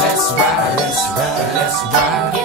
let's ride, let's ride, let's ride.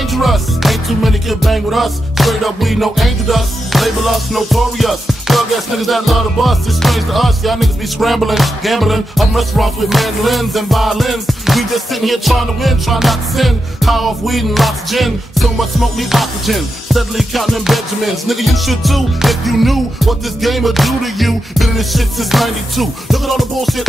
Dangerous, ain't too many can bang with us. Straight up, we no angel dust. Label us notorious. Thug ass niggas that love the bus. It's strange to us, y'all niggas be scrambling, gambling. I'm restaurants with mandolins and violins. We just sitting here trying to win, trying not to sin. High off weed and lots of gin. So much smoke, need oxygen. Steadily counting Benjamins. Nigga, you should too, if you knew what this game would do to you. Been in this shit since 92. Look at all the bullshit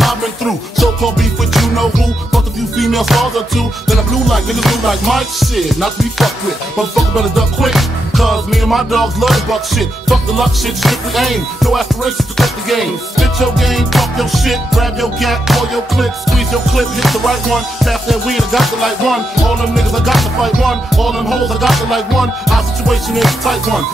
I've been through. So called beef with you know who. Fuck a few female stars or two. Then I blew like niggas blue like Mike shit. Not to be fucked with. Motherfucker better duck quick. Cause me and my dogs love buck shit. Fuck the luck shit, strictly aim. No aspirations to cut the game. Spit your game, talk your shit, grab your gat, pull your clip, squeeze your clip, hit the right one. Pass that weed, I got to like one. All them niggas, I got to fight one. All them hoes, I got to like one. Our situation is a tight one.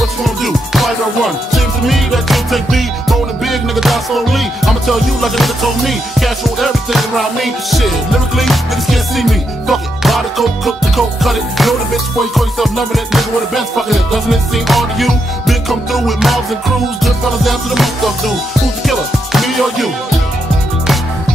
What you gonna do? Fight or run? Seems to me that you take me, bone and big, nigga die slowly. I'ma tell you like a nigga told me. Cash roll everything around me. Shit, lyrically, niggas can't see me. Fuck it. Buy the coke, cook the coke, cut it. Know the bitch before you call yourself loving it. Nigga with a bench fucking it. Doesn't it seem odd to you? Big come through with mobs and crews. Good fellas down to the mook of dude. Who's the killer? Me or you?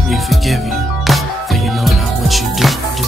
We forgive you, for you know not what you do. do,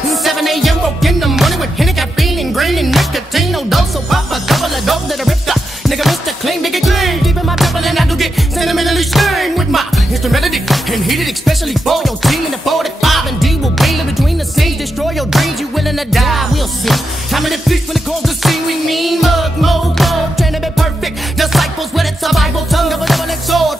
do. 7 a.m. woke in the morning with Henny caffeine and green and nicotine. No dose, so pop a couple of dope that I ripped up. Nigga, Mr. Clean, big and clean. Deep in my temple, and I do get sentimentally stained with my instrumentality. And heated, especially for your team in the 45 and D will be in between the scenes. Destroy your dreams, you willing to die, we'll see. How many feast when it calls the scene we mean? Mug, mo, mo, perfect. Disciples with it, survival, tongue of a double X or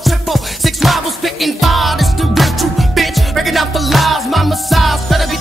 triple. Six rivals spitting fire, this the real true bitch. Breaking out for lies, my massage. Better be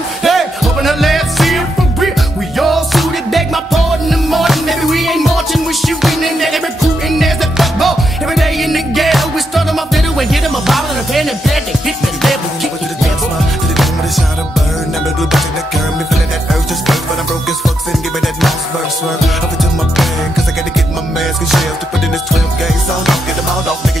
Fuck, and give me that mouse verse swerve. Up into my bag, cause I gotta get my mask and shells to put in this 12 gauge sound off. Get them all off, nigga,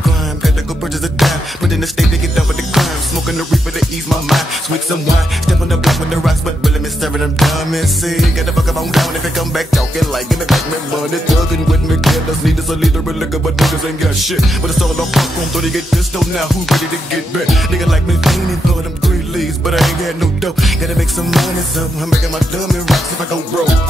with crime, gotta go purchase a dime, put in the state to get done with the crime, smoking the reaper to ease my mind, sweet some wine, step on the block with the rocks, but really me staring them dumb and see, get the fuck up on down if it come back talking like, give me back my money, thugging with me, killers, need us a leader, but liquor, but niggas ain't got shit, but it's all on popcorn, so they get pistol now, who ready to get back, nigga like me fiending for them three leaves, but I ain't got no dough, gotta make some money, so I'm making my dummy rocks if I go broke.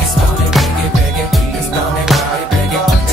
It's it, biggie, biggie. It's it, biggie, biggie.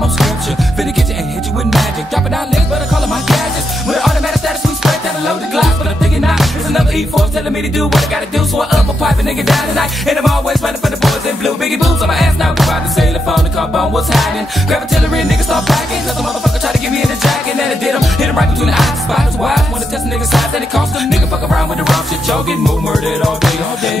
The form scripture. Finna get you and hit you with magic. Dropping down lips, but I call it my gadgets. With automatic status, we spread that a loaded glass, but I'm thinking now. It's another E4 telling me to do what I gotta do, so I up a pipe and nigga down tonight. And I'm always running for the boys in blue. Biggie boots on my ass now. Out the sailor phone, the car bone, what's happening? Grab artillery, niggas start packing. Cause a motherfucker try to get me in the jacket, and I did him. Hit him right between the eyes. spot Spotters wise, wanna test a nigga's size, and it cost him. Nigga fuck around with the wrong shit, jogging, more murdered all day, all day.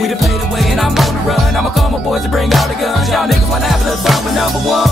We done played away, and I'm on the run. I'ma call my boys to bring all the guns. Y'all niggas wanna have a little fun with number one,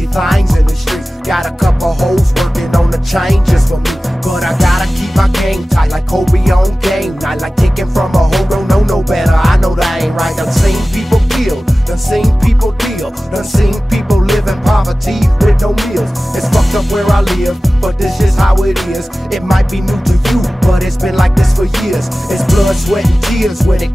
crazy things in the streets. Got a couple hoes working on the chain just for me. But I gotta keep my game tight like Kobe on game night. Like taking from a don't know better. I know that ain't right. Done seen people killed, done seen people deal, done seen people live in poverty with no meals. It's fucked up where I live, but this is how it is. It might be new to you, but it's been like this for years. It's blood, sweat, and tears when it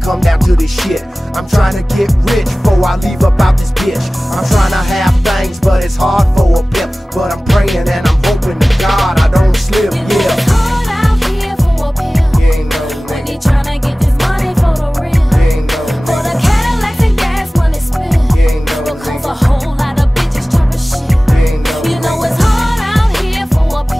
come down to this shit. I'm trying to get rich before I leave about this bitch. I'm trying to have things, but it's hard for a pimp. But I'm praying and I'm hoping to God I don't slip. Yeah.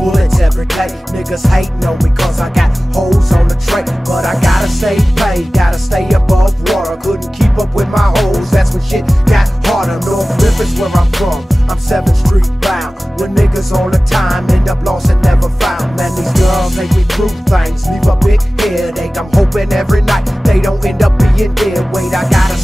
Bullets every day. Niggas hating on me cause I got hoes on the track. But I gotta stay paid, gotta stay above water. Couldn't keep up with my hoes, that's when shit got harder. North Memphis, where I'm from, I'm 7th Street bound. When niggas all the time end up lost and never found. Man, these girls make me through things, leave a big headache. I'm hoping every night they don't end up being dead. Wait, I gotta